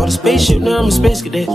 Bought a spaceship, now I'm a space cadet.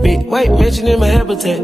Big white mansion in my habitat.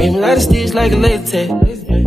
Aim a lot of stitch like a laser tag.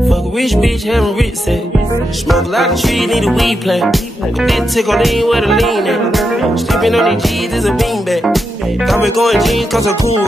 Fuck a rich bitch, having rich set. Smoke a lot of trees, need a weed plant. Did tickle, they ain't where to lean at. Sleeping on these G's is a beanbag. Got me going jeans, cause I'm cool.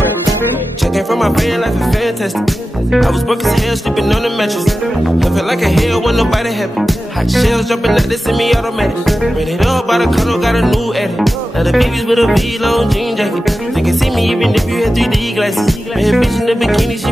Checking from my fan life is fantastic. I was broke as hell, sleeping on the mattress. Felt like a hell when nobody happy. Hot shells jumping out, they semi automatic. Ran it up by the cuddle, got a new edit. Now the babies with a V-long jean jacket. They can see me even if you had 3D glasses. Bad bitch in the bikini, she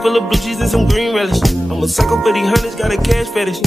full of blue cheese and some green relish. I'm a psycho for these hundreds, got a cash fetish.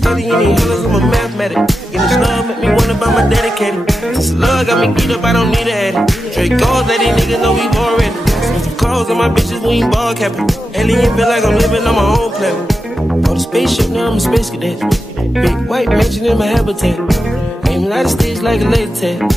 Study in these hundreds, I'm a mathematic. In this love, make me wanna buy my dedicated. Since love got me beat up, I don't need a. Drake goals, let these niggas know we already. Some clothes on my bitches, we ain't ball capping. Alien feel like I'm living on my own planet. Bought a spaceship, now I'm a space cadet. Big white mansion in my habitat. Aim a lot of sticks like a laser tag.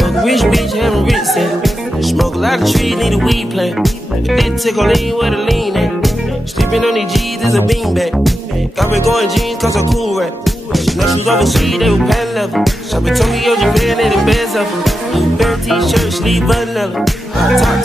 Fuck rich bitch, having rich set. Smoke a lot of trees, need a weed plant. But did tickle, ain't where to lean at. Sleeping on these G's is a beanbag. Got me going jeans, cause I'm cool rap. No shoes overseas, they were pan level. Shopping Tokyo, Japan, they the best of them. Bare t-shirt, sleeve vanilla. Top